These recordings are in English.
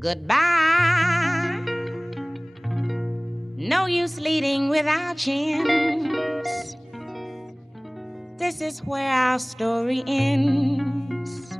Goodbye. No use leading without chance. This is where our story ends.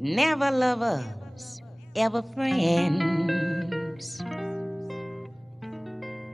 Never lovers, ever friends.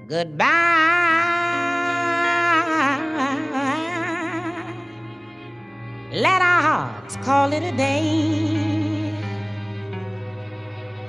Goodbye. Let our hearts call it a day.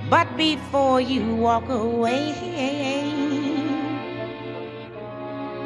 But before you walk away,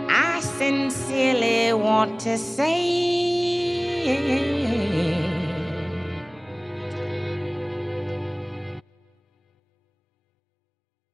I sincerely want to say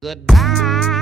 goodbye.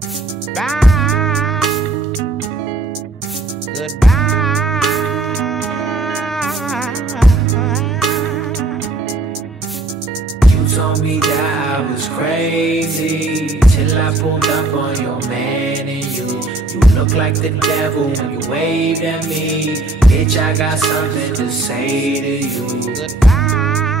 Like the devil when you waved at me. Bitch, I got something to say to you. Goodbye.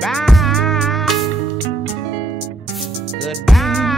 Bye. Goodbye.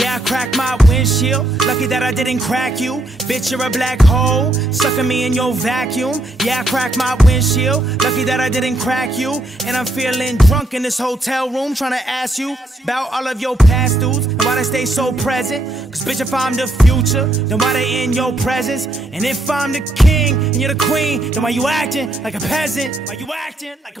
Cracked my windshield. Lucky that I didn't crack you. Bitch, you're a black hole. Sucking me in your vacuum. Yeah, I my windshield. Lucky that I didn't crack you. And I'm feeling drunk in this hotel room. Trying to ask you about all of your past dudes and why they stay so present. Cause bitch, if I'm the future, then why they in your presence? And if I'm the king and you're the queen, then why you acting like a peasant? Why you acting like a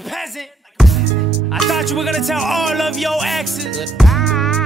peasant? I thought you were gonna tell all of your exes. Goodbye.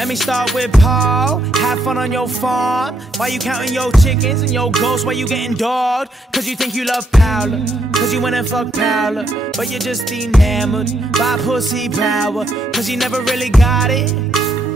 Let me start with Paul. Have fun on your farm. Why you counting your chickens and your ghosts? Why you getting dogged? Cause you think you love Paula. Cause you went and fucked Paula. But you're just enamored by pussy power. Cause you never really got it.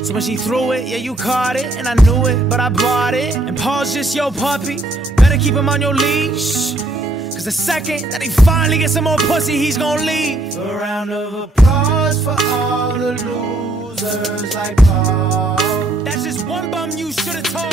So when she threw it, yeah, you caught it. And I knew it, but I bought it. And Paul's just your puppy. Better keep him on your leash. Cause the second that he finally gets some more pussy, he's gonna leave. A round of applause for all the losers like Paul. That's just one bum you should've told.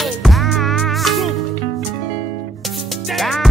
Stupid. Damn.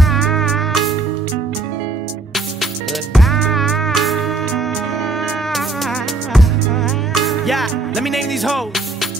Yeah, let me name these hoes.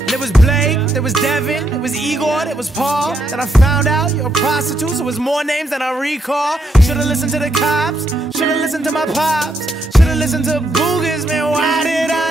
There was Blake, there was Devin, there was Igor, there was Paul. Then I found out you're a prostitute, so it was more names than I recall. Should've listened to the cops, should've listened to my pops, should've listened to Bugus, man. Why did I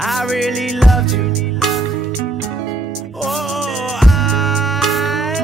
I really loved you. Oh, I,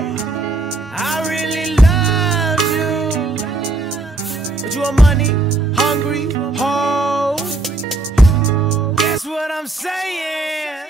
I really loved you. But you money hungry, hoe. Guess what I'm saying?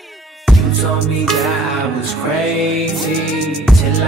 You told me that I was crazy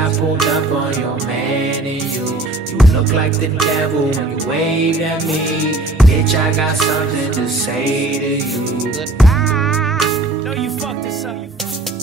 I pulled up on your man and you. You look like the devil when you wave at me. Bitch, I got something to say to you. Goodbye. No, you fucked this up.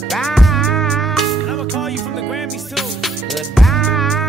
Bye. And I'ma call you from the Grammys too. Goodbye.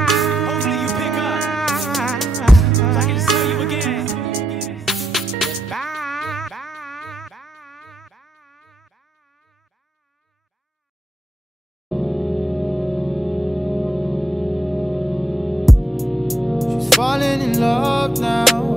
Now,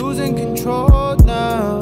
losing control now.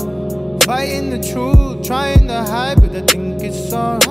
Fighting the truth, trying to hide, but I think it's alright,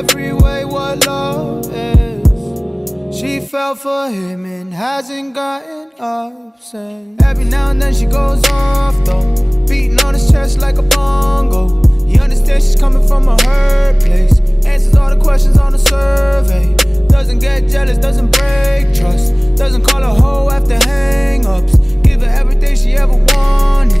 every way what love is. She fell for him and hasn't gotten up since. Every now and then she goes off though, beating on his chest like a bongo. He understands she's coming from a hurt place. Answers all the questions on the survey. Doesn't get jealous, doesn't break trust. Doesn't call a hoe after hang ups. Give her everything she ever wanted.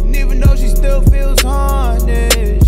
And even though she still feels haunted,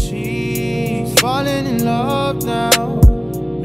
falling in love now.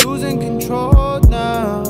Losing control now.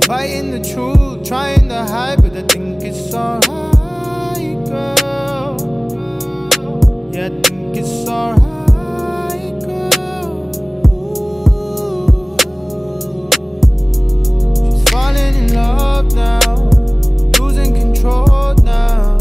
Fighting the truth, trying to hide, but I think it's alright, girl. Yeah, I think it's alright, girl. She's falling in love now, losing control now.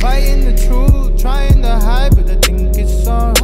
Fighting the truth, trying to hide, but I think it's alright,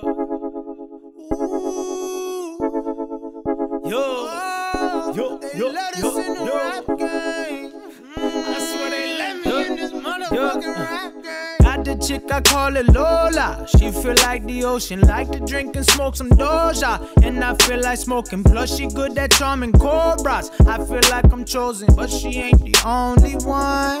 She feel like the ocean, like to drink and smoke some Doja. And I feel like smoking, plus she good at charming cobras. I feel like I'm chosen, but she ain't the only one.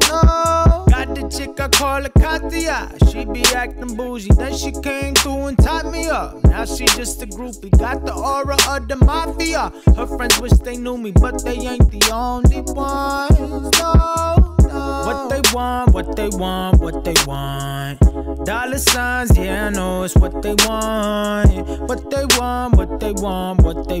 No. Got the chick, I call her Katia. She be acting bougie, then she came through and tied me up. Now she just a groupie, got the aura of the mafia. Her friends wish they knew me, but they ain't the only ones. No, No. What they want, what they want, what they want. Dollar signs, yeah, I know it's what they want. What they want, what they want, what they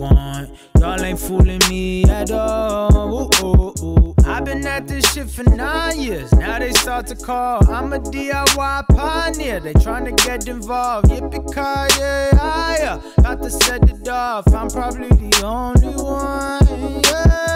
want. Y'all ain't fooling me at all. Ooh, ooh, ooh. I've been at this shit for nine years. Now they start to call. I'm a DIY pioneer. They trying to get involved. Yippee ki yeah, Got to set it off. I'm probably the only one. Yeah.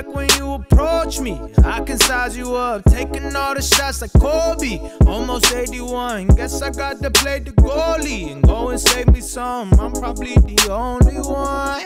I'm when you approach me. I can size you up, taking all the shots like Kobe. Almost 81. Guess I got to play the goalie and go and save me some. I'm probably the only one.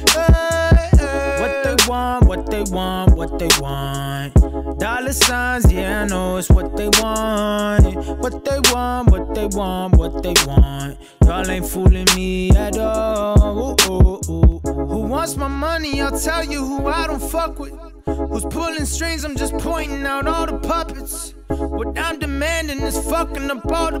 Hey, hey. What they want, what they want, what they want. Dollar signs, yeah, I know it's what they want. What they want, what they want, what they want. Y'all ain't fooling me at all. Ooh, ooh, ooh. Who wants my money? I'll tell you who I don't fuck with. Who's pulling strings? I'm just pointing out all the puppets. What I'm demanding is fucking up all the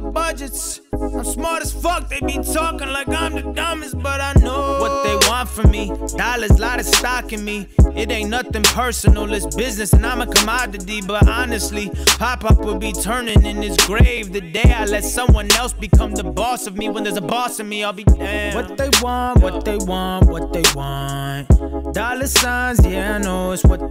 budgets. I'm smart as fuck, they be talking like I'm the dumbest, but I know what they want from me. Dollars, lot of stock in me. It ain't nothing personal, it's business, and I'm a commodity. But honestly, Pop Up will be turning in his grave the day I let someone else become the boss of me. When there's a boss in me, I'll be damned. What they want, what they want, what they want. Dollar signs, yeah, I know it's what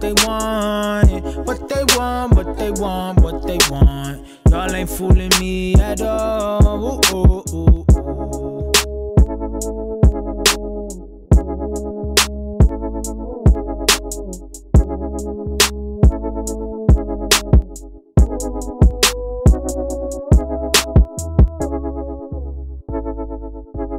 they want. What they want, what they want, what they want. Y'all ain't fooling me at all. Ooh, ooh, ooh.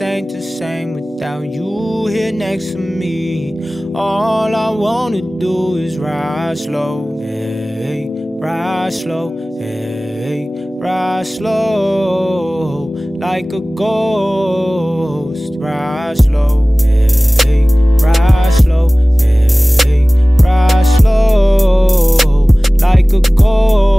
Ain't the same without you here next to me. All I wanna do is ride slow, hey, ride slow, hey, ride slow, like a ghost. Ride slow, hey, ride slow, hey, ride slow, like a ghost.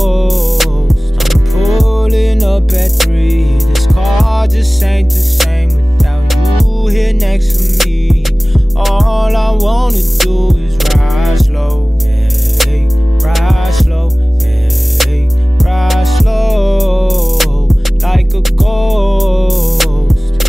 All I wanna do is ride slow, hey, ride slow, hey, ride slow, like a ghost.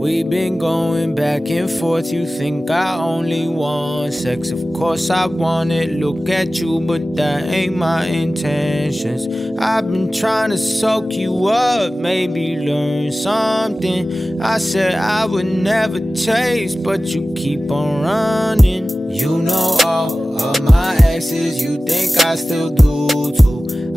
We've been going back and forth. You think I only want sex? Of course I want it. Look at you, but that ain't my intentions. I've been trying to soak you up, maybe learn something. I said I would never chase, but you keep on running. You know all of my exes, you think I still do too.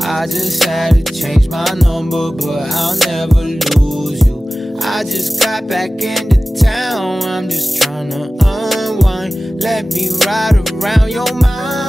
I just had to change my number, but I'll never lose you. I just got back into town. I'm just trying to unwind. Let me ride around your mind.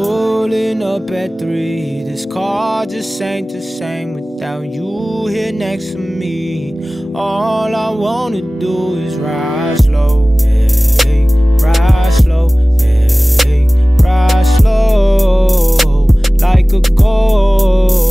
Pulling up at three. This car just ain't the same without you here next to me. All I wanna do is ride slow. Hey, ride slow. Hey, ride slow. Like a ghost.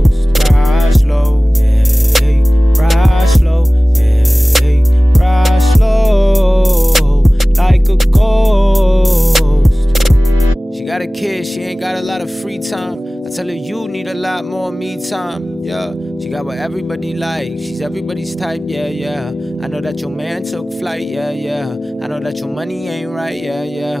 Kid, she ain't got a lot of free time. I tell her you need a lot more me time. Yeah, she got what everybody like. She's everybody's type. Yeah, yeah. I know that your man took flight. Yeah, yeah. I know that your money ain't right. Yeah, yeah.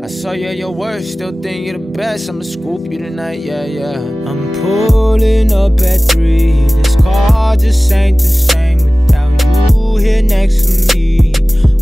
I saw you at your worst, still think you're the best. I'ma scoop you tonight, yeah, yeah. I'm pulling up at three. This car just ain't the same without you here next to me.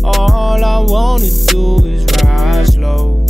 All I wanna do is ride slow,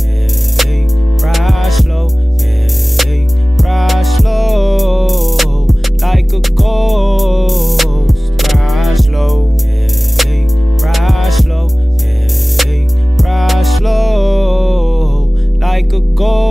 like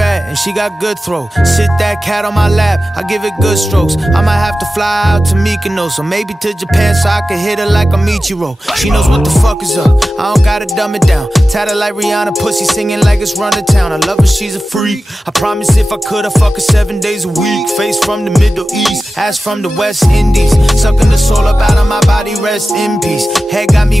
she got good throw. Sit that cat on my lap, I give it good strokes. I might have to fly out to Mykonos, or maybe to Japan so I can hit her like a Michiro. She knows what the fuck is up, I don't gotta dumb it down. Tatted like Rihanna, pussy singing like it's run to town. I love her, she's a freak. I promise if I could, I fuck her seven days a week. Face from the Middle East, ass from the West Indies. Sucking the soul up out of my body, rest in peace. Head got me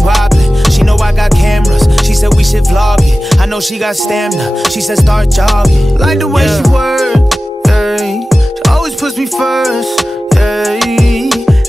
wobbling, she know I got cameras. She said we should vlog it. I know she got stamina, she said start jogging. Like the way Yeah. she work, yeah. She always puts me first, yeah.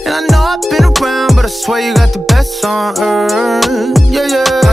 And I know I've been around, but I swear you got the best on earth, yeah, yeah.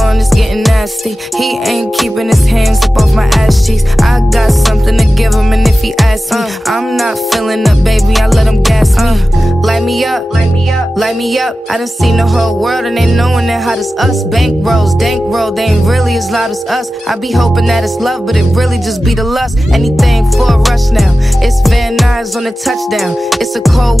I got drip on it's getting nasty. He ain't keeping his hands up off my ass cheeks. I got something to give him, and if he asks me, uh. I'm not feeling up, baby. I let him gas me. Uh. Light me up, light me up, light me up. I done seen the whole world and they knowing that hot as us. Bank rolls, dank roll, they ain't really as loud as us. I be hoping that it's love, but it really just be the lust. Anything for a rush now. It's Van Nuys on the touchdown. It's a cold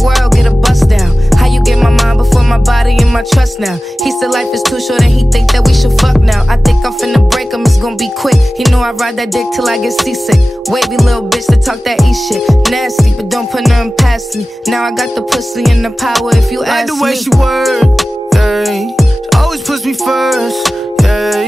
world, get a bust down. You get my mind before my body and my trust now? He said life is too short and he think that we should fuck now. I think I'm finna break him, it's gonna be quick. He know I ride that dick till I get seasick. Wavy little bitch that talk that E shit. Nasty, but don't put nothing past me. Now I got the pussy and the power if you Like ask the way me. she work, yeah. She always puts me first, yeah.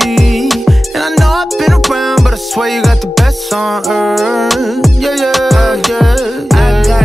And I know I've been around, but I swear you got the best on earth. Yeah, yeah.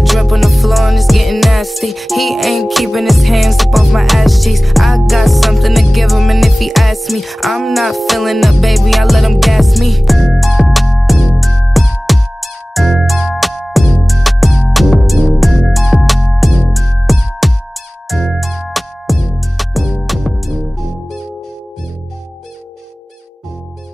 Drip on the floor and it's getting nasty. He ain't keeping his hands up off my ass cheeks. I got something to give him, and if he asks me, I'm not feeling up, baby. I let him gas me.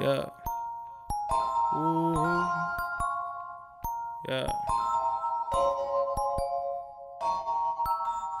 Yeah. Ooh. Yeah.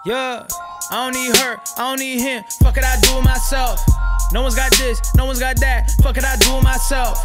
Yeah. I don't need her, I don't need him. Fuck it, I do it myself. No one's got this, no one's got that. Fuck it, I do it myself.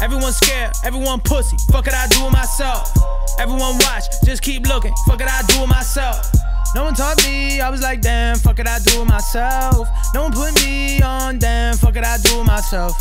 Everyone scared, everyone pussy. Fuck it, I do it myself. Everyone watch, just keep looking. Fuck it, I do it myself. No one taught me, I was like, damn, fuck it, I do it myself. No one put me on, damn, fuck it, I do it myself.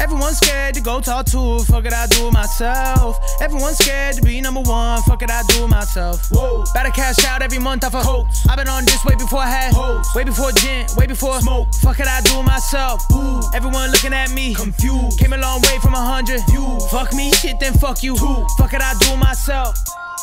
Everyone's scared to go talk to, fuck it, I do it myself. Everyone's scared to be number one, fuck it, I do it myself. Whoa. Better cash out every month off of Coats. I've been on this way before I had Hoes. Way before gin, way before smoke. Fuck it, I do it myself. Ooh. Everyone looking at me, confused. Came a long way from a hundred. You fuck me, shit, then fuck you. Two. Fuck it, I do it myself.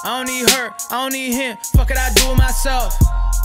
I don't need her, I don't need him. Fuck it, I do it myself.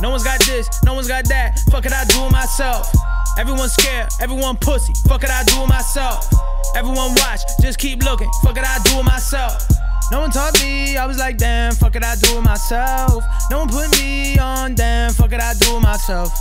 No one's got this, no one's got that. Fuck it, I do it myself. Everyone's scared, everyone pussy. Fuck it, I do it myself. Everyone watch, just keep looking. Fuck it, I do it myself. No one taught me, I was like, damn, fuck it, I do it myself. No one put me on, damn, fuck it, I do it myself.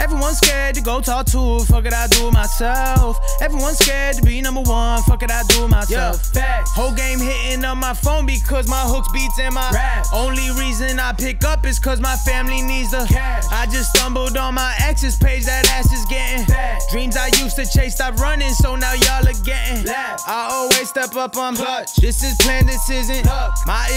Everyone's scared to go talk to, fuck it, I do it myself. Everyone's scared to be number one, fuck it, I do it myself. facts. Whole game hitting on my phone because my hooks beats and my rap. Only reason I pick up is cause my family needs the Cash. I just stumbled on my ex's page, that ass is getting Fat. Dreams I used to chase, stop running, so now y'all are getting Laugh. I always step up on Clutch. This is planned, this isn't Luck. My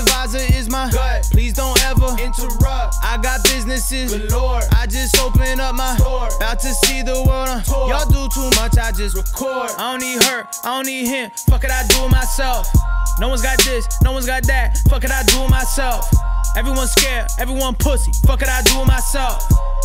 advisor is my Gut. I got businesses Galore. I just open up my Store. About to see the world uh. on Y'all do too much, I just Record. I don't need her, I don't need him. Fuck it, I do it myself. No one's got this, no one's got that. Fuck it, I do it myself. Everyone's scared, everyone pussy. Fuck it, I do it myself.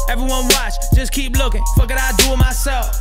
Everyone watch, just keep looking. Fuck it, I do it myself.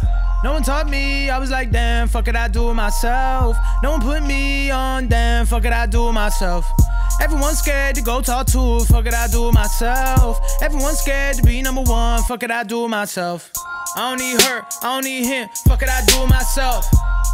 No one taught me, I was like, damn, fuck it, I do it myself. No one put me on, damn, fuck it, I do it myself. Everyone's scared to go talk to, fuck it, I do it myself. Everyone's scared to be number one, fuck it, I do it myself. I don't need her, I don't need him, fuck it, I do it myself.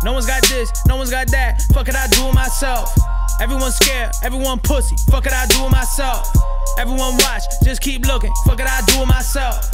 No one's got this, no one's got that, fuck it, I do it myself. Everyone's scared, everyone pussy, fuck it, I do it myself. Everyone watch, just keep looking, fuck it, I do it myself.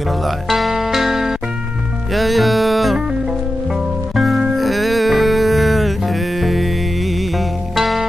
I've been thinking a lot. Yeah, yeah. Hey, hey.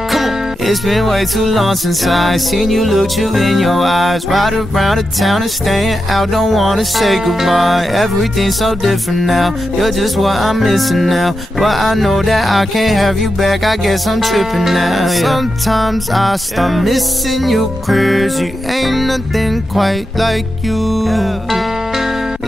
Come on. It's been way too long since I seen you look you in your eyes. Ride around the town and staying out, don't wanna say goodbye. Everything's so different now. You're just what I'm missing now. But I know that I can't have you back. I guess I'm tripping now. yeah. Sometimes I start missing you crazy. Ain't nothing quite like you.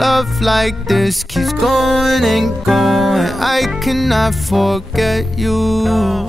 Love like this keeps going and going. I cannot forget you. Oh,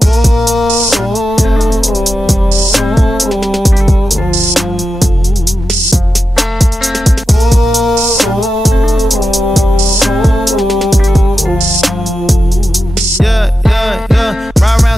oh, oh,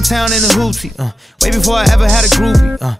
town in a hoopty. Uh. Way before I ever had a groupie. Uh.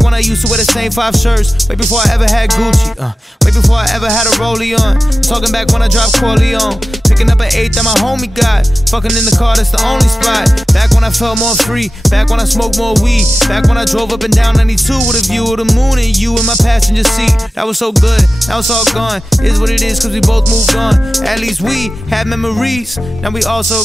Back when I used to wear the same five shirts. Way before I ever had Gucci. Uh. Way before I ever had a rollie on. Talking back when I dropped Corleone. Picking up an eighth that my homie got. Fucking in the car, that's the only spot. Back when I felt more free. Back when I smoked more weed. Back when I drove up and down 92 with a view of the moon and you in my passenger seat. That was so good. Now it's all gone. Is what it is, cause we both moved on. At least we had memories. Now we also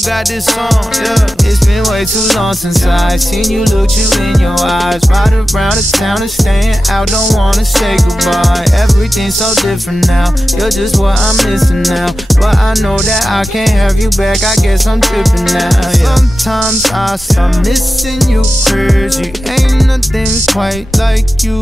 got this song. Yeah. It's been way too long since I seen you look you in your eyes. Ride around the town and staying out. Don't wanna say goodbye. Everything's so different now. You're just what I'm missing now. But I know that I can't have you back. I guess I'm tripping now. Yeah. Sometimes I start missing you crazy. Ain't nothing quite like you.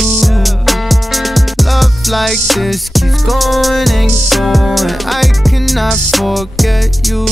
Love like this keeps going and going. I cannot forget you.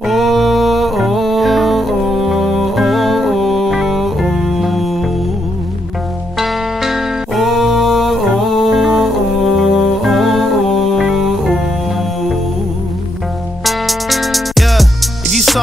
oh, oh. oh, oh.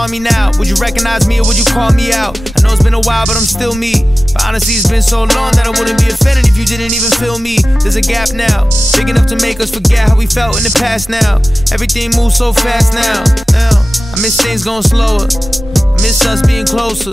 Me now? Would you recognize me or would you call me out? I know it's been a while, but I'm still me. But honestly, it's been so long that I wouldn't be offended if you didn't even feel me. There's a gap now, big enough to make us forget how we felt in the past now. Everything moves so fast now. Now, I miss things going slower. I miss us being closer.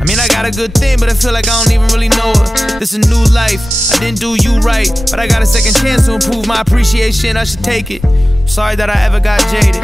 I mean, I got a good thing, but I feel like I don't even really know her. This a new life, I didn't do you right, but I got a second chance to improve my appreciation. I should take it. Sorry that I ever got jaded.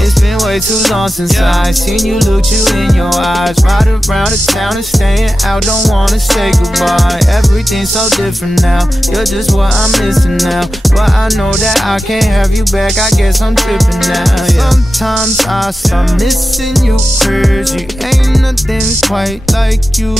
It's been way too long since yeah. I seen you look you in your eyes. Ride around the town and staying out, don't wanna say goodbye. Everything's so different now. You're just what I'm missing now. But I know that I can't have you back. I guess I'm tripping now. Yeah. Sometimes I start missing you crazy. Ain't nothing quite like you.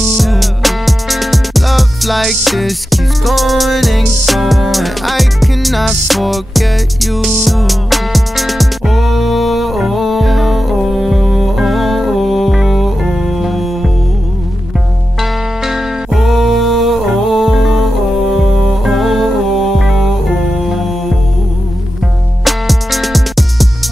Love like this keeps going and going. I cannot forget you.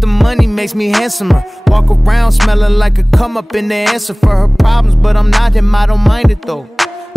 The money makes me handsomer. Walk around smelling like a come up in the answer for her problems. But I'm not him, I don't mind it though.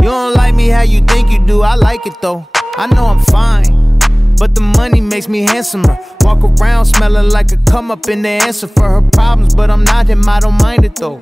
You don't like me how you think you do, I like it though. I know I'm fine. But the money makes me handsomer. Walk around smelling like a come up in the answer for her problems. But I'm not him, I don't mind it though.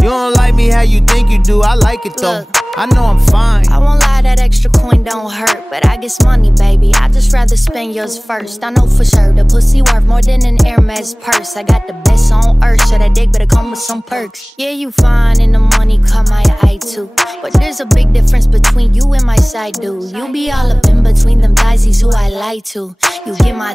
You don't like me how you think you do, I like it though. Look. I know I'm fine. I won't lie, that extra coin don't hurt, but I guess money, baby. I just rather spend yours first. I know for sure the pussy worth more than an Hermes purse. I got the best on earth, so that dick better come with some perks. Yeah, you fine, and the money caught my eye too. But there's a big difference between you and my side dude. You be all up in between them daisies who I lie to. You get my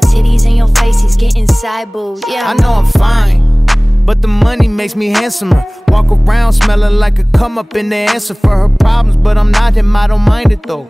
titties in your face, he's getting side booed. Yeah, I know I'm fine. But the money makes me handsomer. Walk around smelling like a come up in the answer for her problems. But I'm not him, I don't mind it though.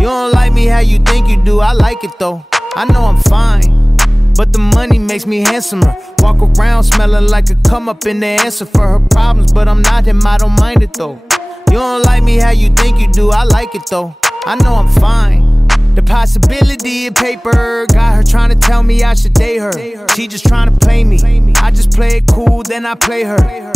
You don't like me how you think you do, I like it though. I know I'm fine. But the money makes me handsomer. Walk around smelling like a come up in the answer for her problems. But I'm not him, I don't mind it though. You don't like me how you think you do, I like it though. I know I'm fine. The possibility of paper got her trying to tell me I should date her. She just trying to play me. I just play it cool, then I play her.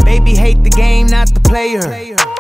Baby hate the game, not the player.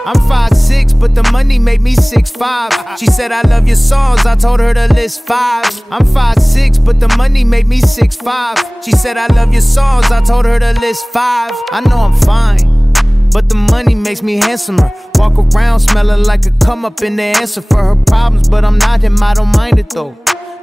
I'm five six, but the money made me six five. She said I love your songs, I told her to list five. I'm five six, but the money made me six five. She said I love your songs, I told her to list five. I know I'm fine. But the money makes me handsomer. Walk around smelling like a come up in the answer for her problems. But I'm not him, I don't mind it though.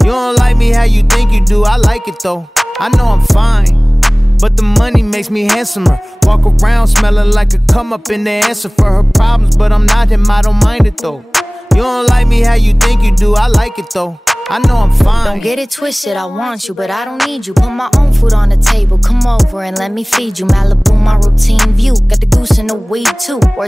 You don't like me how you think you do, I like it though. I know I'm fine. But the money makes me handsomer. Walk around smelling like a come up in the answer for her problems. But I'm not him, I don't mind it though. You don't like me how you think you do, I like it though. I know I'm fine. Don't get it twisted, I want you, but I don't need you. Put my own food on the table, come over and let me feed you. Malibu, my routine view. Got the goose and the weed too. Or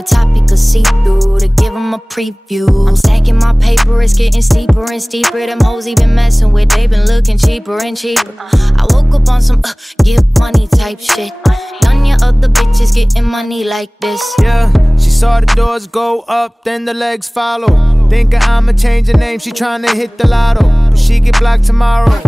topic of see through to give them a preview. I'm stacking my paper, it's getting steeper and steeper. Them hoes even messing with, they been looking cheaper and cheaper. I woke up on some uh, get money type shit. None of other bitches getting money like this. Yeah, she saw the doors go up, then the legs follow. Thinking I'ma change the name, she tryna hit the lotto. She get blocked tomorrow.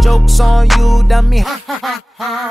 Joke's on you, dummy.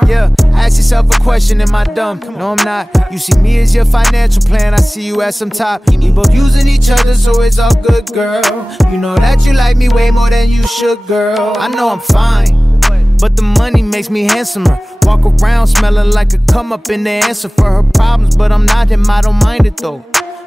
Yeah, ask yourself a question, am I dumb? No, I'm not. You see me as your financial plan, I see you as some top. We both using each other, so it's all good, girl. You know that you like me way more than you should, girl. I know I'm fine. But the money makes me handsomer. Walk around smelling like a come up in the answer for her problems. But I'm not him, I don't mind it though.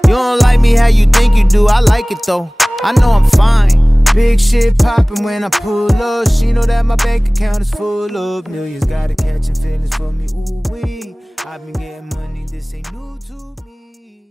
You don't like me how you think you do, I like it though. I know I'm fine. Big shit poppin' when I pull up. She know that my bank account is full of millions. Gotta catch feelings for me, ooh wee. I've been getting money, this ain't new to me.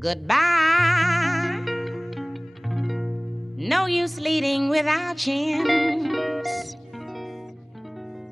Goodbye. No use leading without chance.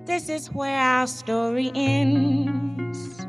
This is where our story ends.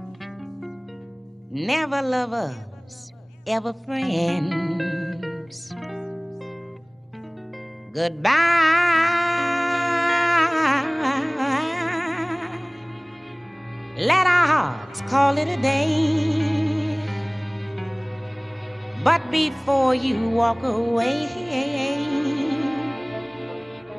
Never lovers, ever friends. Goodbye. Let our hearts call it a day. But before you walk away,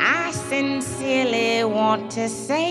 I sincerely want to say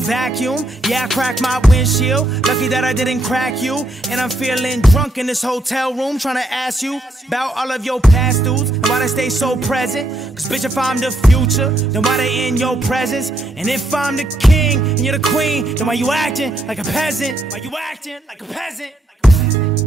vacuum. Yeah, I cracked my windshield. Lucky that I didn't crack you. And I'm feeling drunk in this hotel room. Trying to ask you about all of your past dudes and why they stay so present. Cause bitch, if I'm the future, then why they in your presence? And if I'm the king and you're the queen, then why you acting like a peasant? Why you acting like a peasant?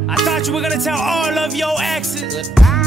I thought you were gonna tell all of your exes. Goodbye.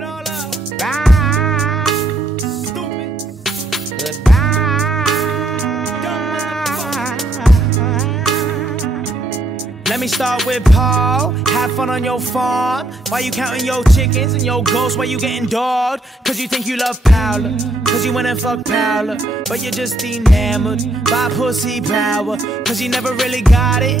Let me start with Paul. Have fun on your farm. Why you counting your chickens and your ghosts? Why you getting dogged? Cause you think you love Paula. Cause you went and fucked Paula. But you're just enamored by pussy power. Cause you never really got it.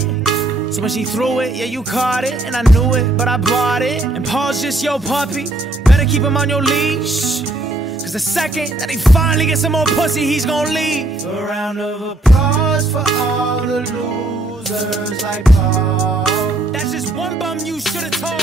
So when she threw it, yeah, you caught it. And I knew it, but I bought it. And Paul's just your puppy. Better keep him on your leash. Cause the second that he finally gets some more pussy, he's gonna leave. A round of applause for all the losers like Paul. That's just one bum you should've told.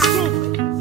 Stupid.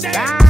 Damn.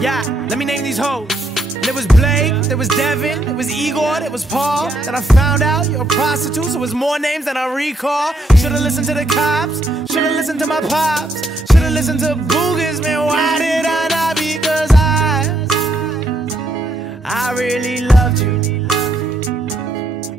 Yeah, let me name these hoes. There was Blake, there was Devin, there was Igor, there was Paul. Then I found out you're a prostitute, so it was more names than I recall. Should've listened to the cops, should've listened to my pops, should've listened to Bugus, man. Why did I not? I, really loved you.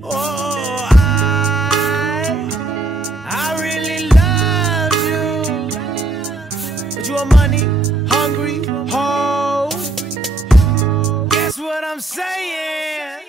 Oh, I, I really loved you. But you are money hungry, hoe. Guess what I'm saying?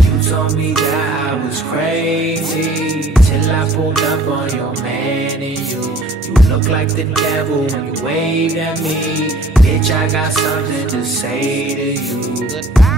You told me that I was crazy till I pulled up on your man and you. You look like the devil when you waved at me. Bitch, I got something to say to you.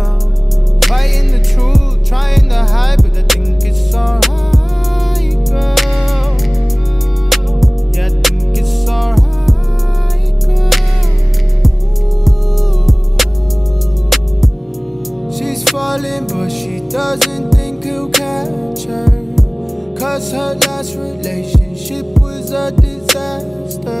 Cause her last relationship was a disaster.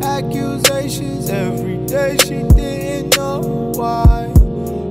Accusations every day, she didn't know why.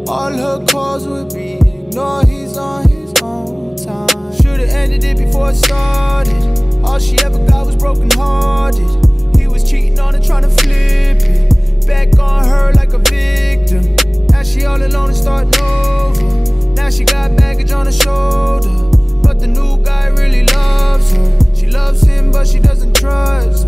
All her calls would be ignored, he's on his own time. Should've ended it before it started. All she ever got was broken hearted. He was cheating on her, trying to flip it. Back on her like a victim. Now she all alone and starting over. Now she got baggage on her shoulder. But the new guy really loves her. She loves him, but she doesn't trust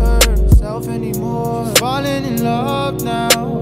herself anymore. Falling in love now,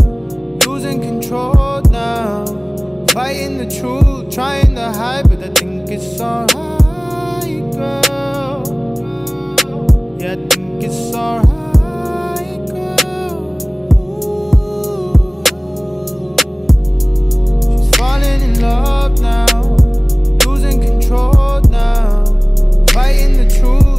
losing control now. Fighting the truth, trying to hide, but I think it's alright, girl. Yeah, I think it's alright,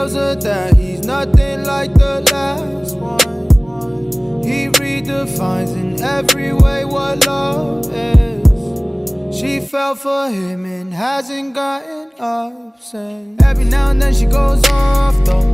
tells her that he's nothing like the last one. He redefines in every way what love is. She fell for him and hasn't gotten up since. Every now and then she goes off though,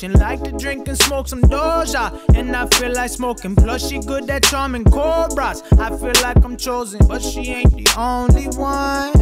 the like to drink and smoke some Doja. And I feel like smoking, plus she good at charming cobras. I feel like I'm chosen, but she ain't the only one.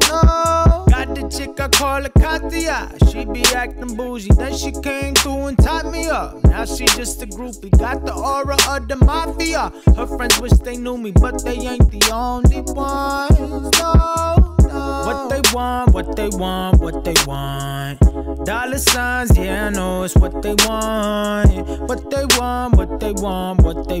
No. Got the chick, I call her Katia. She be acting bougie, then she came through and tied me up. Now she just a groupie, got the aura of the mafia. Her friends wish they knew me, but they ain't the only ones. No. What they want, what they want, what they want. Dollar signs, yeah, I know it's what they want. What they want, what they want, what they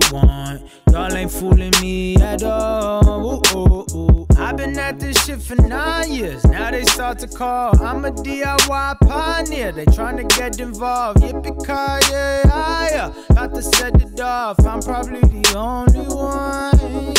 want. Y'all ain't fooling me at all. Ooh, ooh, ooh. I've been at this shit for nine years. Now they start to call. I'm a DIY pioneer. They tryna get involved. Yippee-ki-yay, yeah. Got to set it off. I'm probably the only one.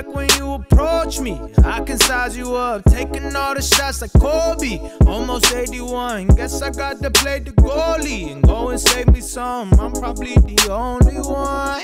I'm when you approach me. I can size you up, taking all the shots like Kobe. Almost 81. Guess I got to play the goalie and go and save me some. I'm probably the only one.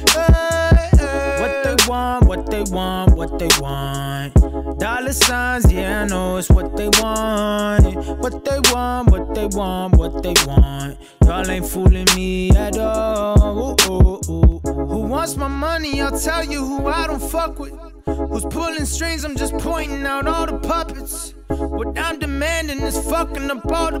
Hey. What they want, what they want, what they want. Dollar signs, yeah, I know it's what they want. What they want, what they want, what they want. Y'all ain't fooling me at all. Ooh, ooh, ooh. Who wants my money? I'll tell you who I don't fuck with. Who's pulling strings? I'm just pointing out all the puppets. What I'm demanding is fucking up all the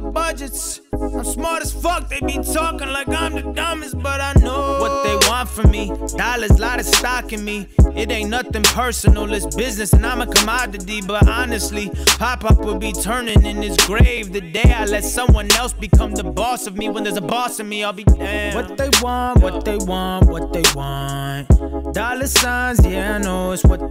budgets. I'm smart as fuck, they be talking like I'm the dumbest, but I know what they want from me. Dollars, lot of stock in me. It ain't nothing personal, it's business, and I'm a commodity. But honestly, Pop Up will be turning in his grave the day I let someone else become the boss of me. When there's a boss in me, I'll be damned. What they want, what they want, what they want. Dollar signs, yeah, I know it's what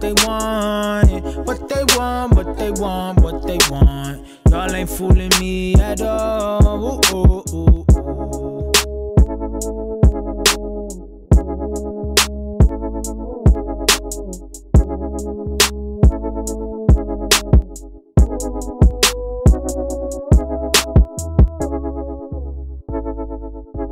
they want. What they want, what they want, what they want. Y'all ain't fooling me at all. Ooh, ooh, ooh,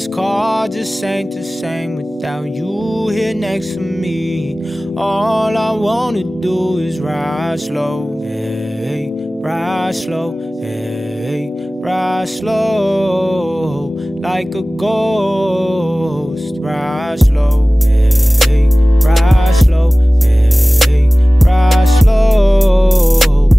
This car just ain't the same without you here next to me. All I wanna do is ride slow. Hey, ride slow. Hey, ride slow. Like a ghost. Ride slow. Hey, ride slow. Hey, ride slow.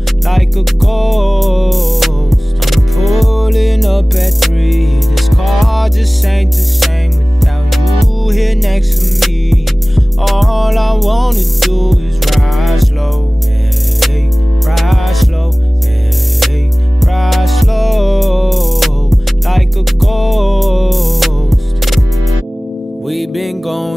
Like a ghost. Just ain't the same without you here next to me. All I wanna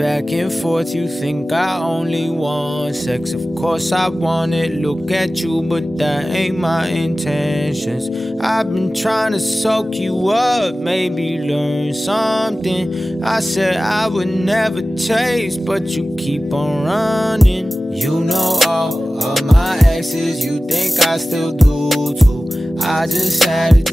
back and forth. You think I only want sex? Of course I want it. Look at you, but that ain't my intentions. I've been trying to soak you up, maybe learn something. I said I would never taste, but you keep on running. You know all of my exes, you think I still do too. I just had to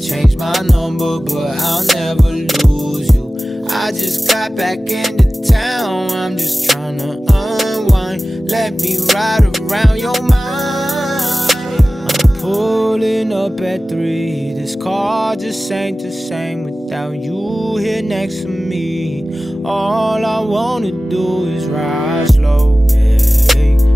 change my number, but I'll never lose you. I just got back into town. I'm just trying to unwind. Let me ride around your mind. I'm pulling up at three. This car just ain't the same without you here next to me. All I wanna do is ride slow.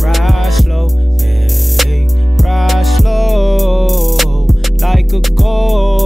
Ride slow. Hey, ride slow. Like a ghost.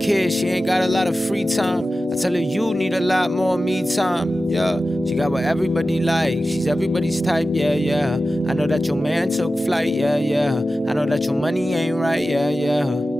Kid, she ain't got a lot of free time. I tell her you need a lot more me time. Yeah, she got what everybody like. She's everybody's type. Yeah, yeah. I know that your man took flight. Yeah, yeah. I know that your money ain't right. Yeah, yeah.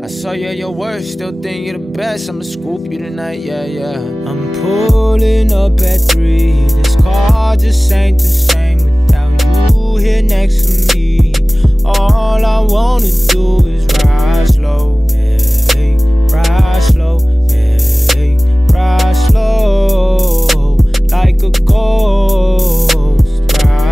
I saw you at your worst, still think you're the best. I'ma scoop you tonight, yeah, yeah. I'm pulling up at three. This car just ain't the same without you here next to me. All I wanna do is ride slow, ride slow,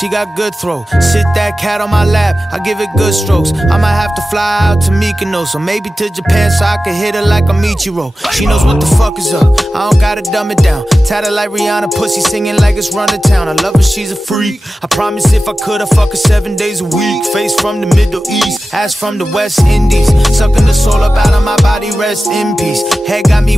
she got good throw. Sit that cat on my lap, I give it good strokes. I might have to fly out to Mykonos, or maybe to Japan so I can hit her like a Michiro. She knows what the fuck is up, I don't gotta dumb it down. Tatted like Rihanna, pussy singing like it's run to town. I love her, she's a freak. I promise if I could, I fuck her seven days a week. Face from the Middle East, ass from the West Indies. Sucking the soul up out of my body, rest in peace. Head got me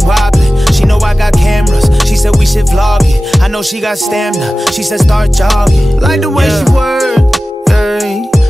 wobbling, she know I got cameras. She said we should vlog it. I know she got stamina, she said start jogging. Like the way Yeah. she work, yeah.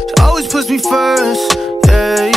She always puts me first, yeah.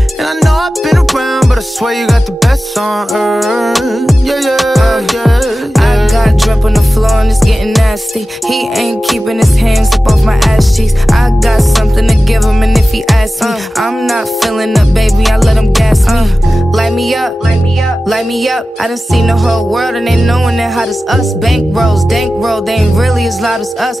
And I know I've been around, but I swear you got the best on earth, yeah, yeah, uh, yeah. I got drip on the floor and it's getting nasty. He ain't keeping his hands up off my ass cheeks. I got something to give him, and if he asks me, uh. I'm not feeling up, baby. I let him gas me. Uh. Light me up, light me up, Light me up, I done seen the whole world and they knowing that hot as us. Bank rolls, dank roll, they ain't really as loud as us.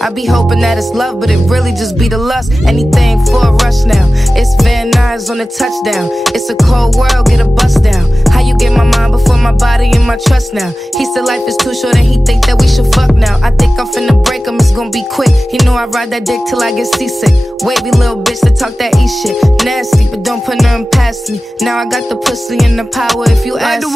I be hoping that it's love, but it really just be the lust. Anything for a rush now. It's Van Nuys on the touchdown. It's a cold world, get a bust down. How you get my mind before my body and my trust now? He said life is too short and he think that we should fuck now. I think I'm finna break him, it's gonna be quick. He know I ride that dick till I get seasick. Wavy little bitch that talk that E shit. Nasty, but don't put nothing past me. Now I got the pussy and the power if you Like ask the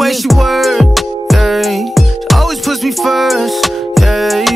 way me. she work, yeah. She always puts me first, yeah.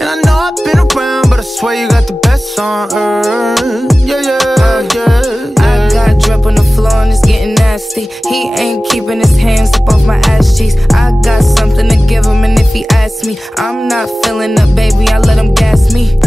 And I know I've been around, but I swear you got the best on earth, yeah, yeah, yeah. I got drip on the floor and it's getting nasty. He ain't keeping his hands up off my ass cheeks. I got something to give him, and if he asks me, I'm not feeling up, baby. I let him gas me.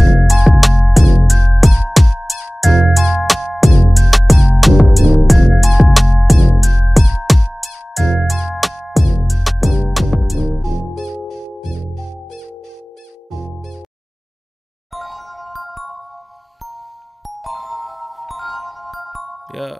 Yeah.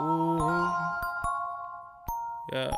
Ooh. Yeah.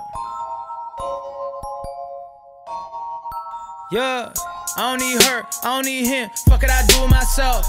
Yeah. I don't need her, I don't need him. Fuck it, I do it myself.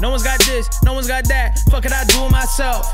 No one's got this, no one's got that. Fuck it, I do it myself.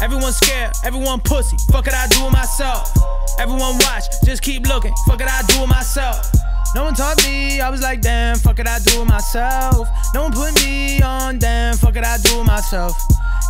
Everyone scared, everyone pussy. Fuck it, I do it myself. Everyone watch, just keep looking. Fuck it, I do it myself. No one taught me, I was like, damn, fuck it, I do it myself. No one put me on, damn, fuck it, I do it myself.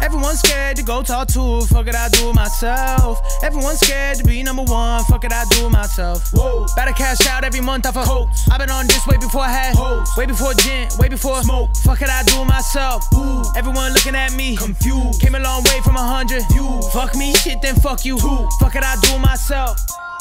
Everyone's scared to go talk to, fuck it, I do it myself. Everyone's scared to be number one, fuck it, I do it myself. Whoa. Better cash out every month off of Coats. I've been on this way before I had hoes. Way before gin, way before smoke. Fuck it, I do it myself. Ooh. Everyone looking at me, confused. Came a long way from a hundred. You fuck me, shit, then fuck you. Two. Fuck it, I do it myself.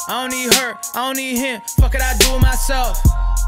I don't need her, I don't need him. Fuck it, I do it myself.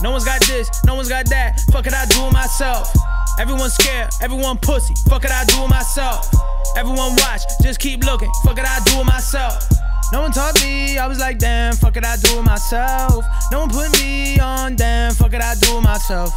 No one's got this, no one's got that. Fuck it, I do it myself. Everyone's scared, everyone pussy. Fuck it, I do it myself. Everyone watch, just keep looking. Fuck it, I do it myself. No one taught me, I was like, damn, fuck it, I do it myself. No one put me on, damn, fuck it, I do it myself.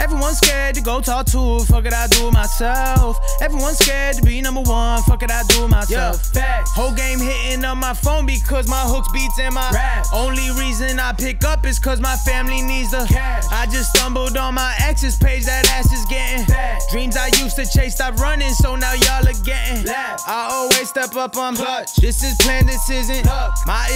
Everyone's scared to go talk to, fuck it, I do it myself. Everyone's scared to be number one, fuck it, I do it myself. Facts. Whole game hitting up my phone because my hooks beats in my rap. Only reason I pick up is cause my family needs the cash. I just stumbled on my ex's page, that ass is getting fat. Dreams I used to chase, stop running, so now y'all are getting laughed. I always step up on clutch. This is planned, this isn't luck. My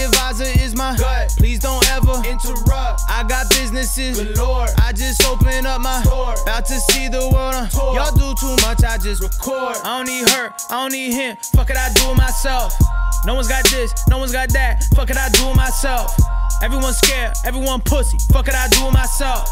advisor is my gut. Please don't ever interrupt. I got businesses galore. I just open up my store. About to see the world on tour. Y'all do too much, I just record. I don't need her, I don't need him. Fuck it, I do it myself. No one's got this, no one's got that. Fuck it, I do it myself. Everyone's scared, everyone pussy. Fuck it, I do it myself.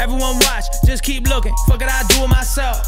Everyone watch, just keep looking. Fuck it, I do it myself.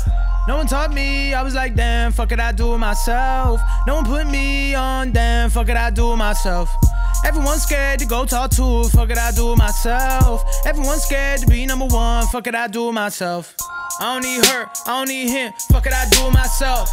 No one taught me, I was like, damn, fuck it, I do it myself. No one put me on, damn, fuck it, I do it myself. Everyone's scared to go talk to, fuck it, I do it myself. Everyone's scared to be number one, fuck it, I do it myself. I don't need her, I don't need him, fuck it, I do it myself.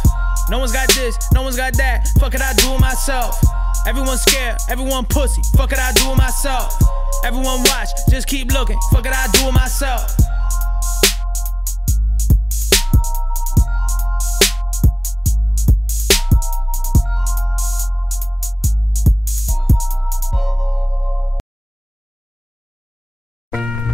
No one's got this, no one's got that, fuck it, I do it myself. Everyone's scared, everyone pussy, fuck it, I do it myself. Everyone watch, just keep looking, fuck it, I do it myself.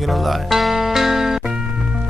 Thinking a lot.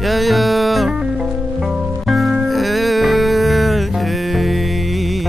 Yeah, yeah. Hey, hey.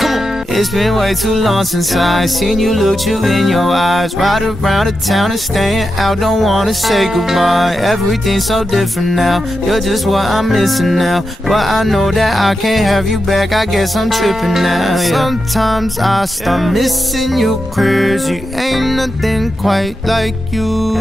Come on. It's been way too long since I seen you look you in your eyes. Ride around the town and staying out, don't wanna say goodbye. Everything's so different now. You're just what I'm missing now. But I know that I can't have you back. I guess I'm tripping now. yeah. Sometimes I start missing you crazy. Ain't nothing quite like you.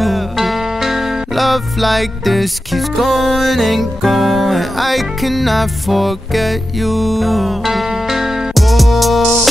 Love like this keeps going and going. I cannot forget you. Oh,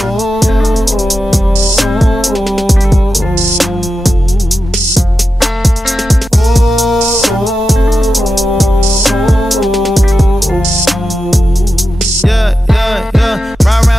oh, oh,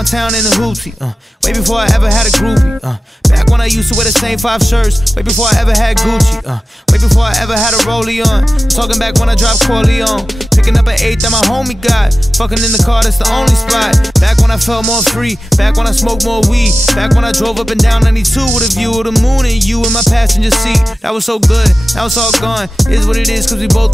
town in a hoochie. Uh. Way before I ever had a groupie. Uh, back when I used to wear the same five shirts, way before I ever had Gucci. Uh, before I ever had a rollie on. talking back when I dropped Corleone. Picking up an eighth that my homie got. Fucking in the car, that's the only spot. Back when I felt more free. Back when I smoked more weed. Back when I drove up and down 92 with a view of the moon and you in my passenger seat. That was so good. Now it's all gone. Is what it is, cause we both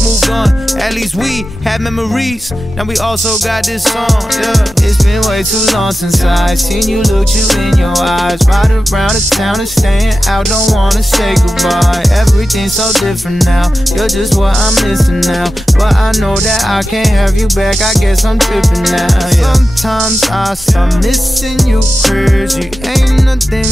moved on. At least we had memories. Now we also got this song. Yeah. It's been way too long since I seen you look you in your eyes. Ride around the town and staying out, don't wanna say goodbye. Everything's so different now. You're just what I'm missing now. But I know that I can't have you back. I guess I'm tripping now. Yeah. Sometimes I start missing you crazy. Ain't nothing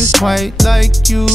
quite like you.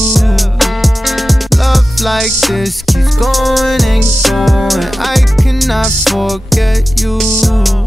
Love like this keeps going and going. I cannot forget you. Oh,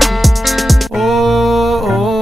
oh, oh,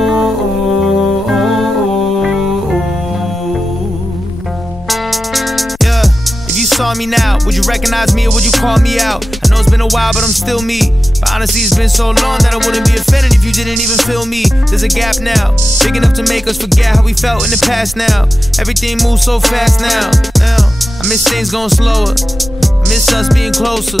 recognize me or would you call me out? I know it's been a while, but I'm still me. But honestly, it's been so long that I wouldn't be offended if you didn't even feel me. There's a gap now, big enough to make us forget how we felt in the past now. Everything moves so fast now. Now, I miss things going slower. I miss us being closer.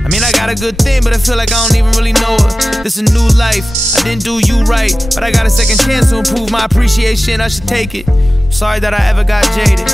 I mean, I got a good thing, but I feel like I don't even really know her. This is a new life. I didn't do you right, but I got a second chance to improve my appreciation. I should take it. Sorry that I ever got jaded.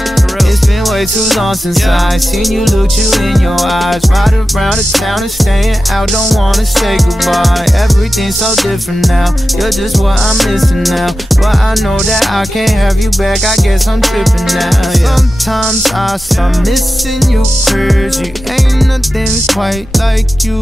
It's been way too long since Yeah. I seen you look you in your eyes. Ride around the town and staying out, don't wanna say goodbye. Everything's so different now. You're just what I'm missing now. But I know that I can't have you back. I guess I'm tripping now. Yeah. Sometimes I start missing you crazy. Ain't nothing quite like you.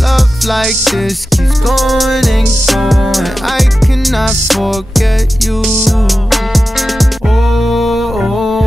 Love like this keeps going and going. I cannot forget you. Oh,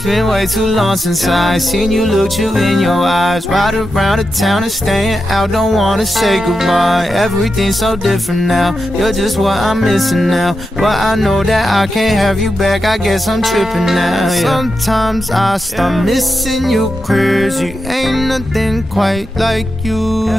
It's been way too long since I seen you look you in your eyes. Ride around the town and staying out, don't wanna say goodbye. Everything's so different now. You're just what I'm missing now. But I know that I can't have you back. I guess I'm tripping now. yeah. Sometimes I start missing you crazy. Ain't nothing quite like you.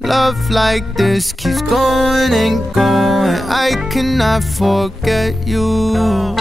Love like this keeps going and going. I cannot forget you.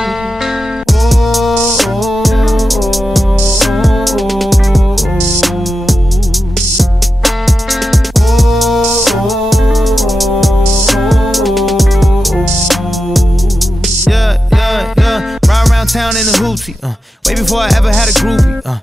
Town in a hoochie. Uh, way before I ever had a groupie. Uh,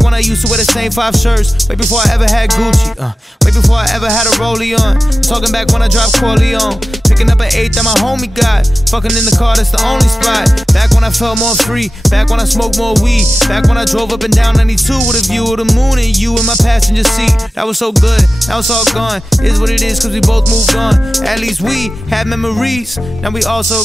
back when I used to wear the same five shirts. Way before I ever had Gucci. Uh, way before I ever had a rollie on. talking back when I dropped Corleone. Picking up an eighth that my homie got. Fucking in the car, that's the only spot. Back when I felt more free. Back when I smoked more weed. Back when I drove up and down 92 with a view of the moon and you in my passenger seat. That was so good. Now it's all gone. Is what it is, cause we both moved on. At least we had memories. Now we also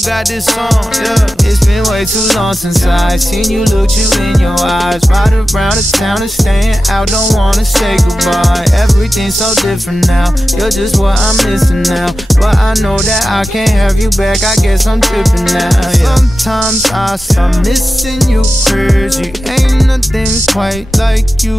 got this song. Yeah. It's been way too long since I seen you look you in your eyes. Ride around the town and staying out, don't wanna say goodbye. Everything's so different now. You're just what I'm missing now. But I know that I can't have you back. I guess I'm tripping now. Yeah. Sometimes I start missing you crazy. Ain't nothing quite like you.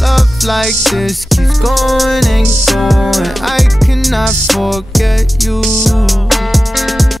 Love like this keeps going and going. I cannot forget you.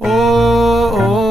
Oh, oh, oh,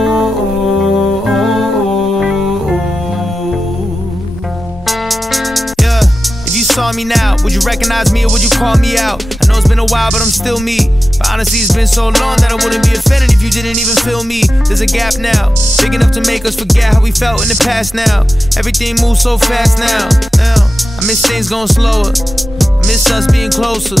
so long that I wouldn't be offended if you didn't even feel me. There's a gap now, big enough to make us forget how we felt in the past now. Everything moves so fast now. Now, I miss things going slower. I miss us being closer.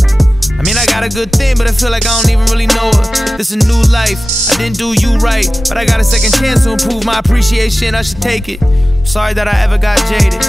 I mean, I got a good thing, but I feel like I don't even really know her. This a new life. I didn't do you right, but I got a second chance to improve my appreciation. I should take it. Sorry that I ever got jaded.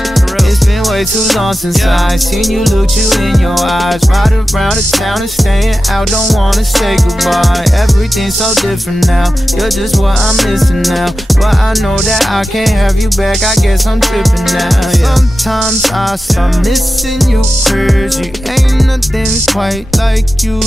It's been way too long since yeah. I seen you look you in your eyes. Ride around the town and staying out, don't wanna say goodbye. Everything's so different now. You're just what I'm missing now. But I know that I can't have you back. I guess I'm tripping now. Yeah. Sometimes I start missing you crazy. Ain't nothing quite like you.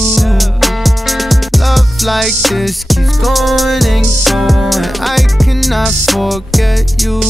Love like this keeps going and going. I cannot forget you.